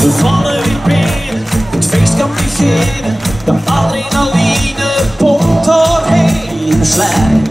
We vallen weer binnen, het feest kan beginnen. De adrenaline pompt doorheen slijm.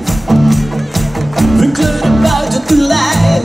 We kleuren buiten de lijn.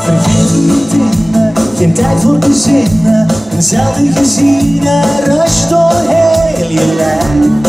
Vergeet in, geen tijd voor de zinnen. Eenzelfde gezien, rush door heel je lijn.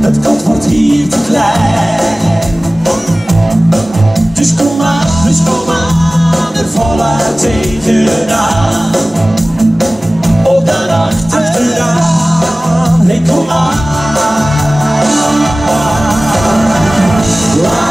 Het kot wordt hier te klein.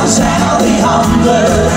Zellig handen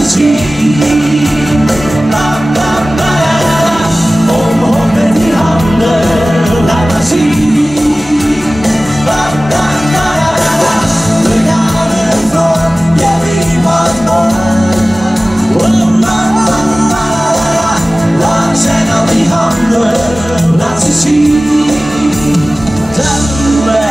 to see.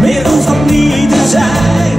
Meer hoeft nog niet te zijn.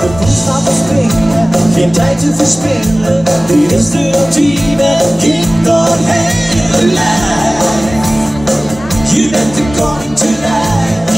De boel staat te springen, geen tijd te verspillen. Dit is de ultieme kick doorheen je lijf. Je bent de koning tonight.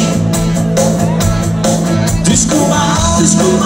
Dus kom aan, dus kom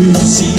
Sin,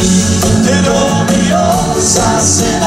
pero Dios hace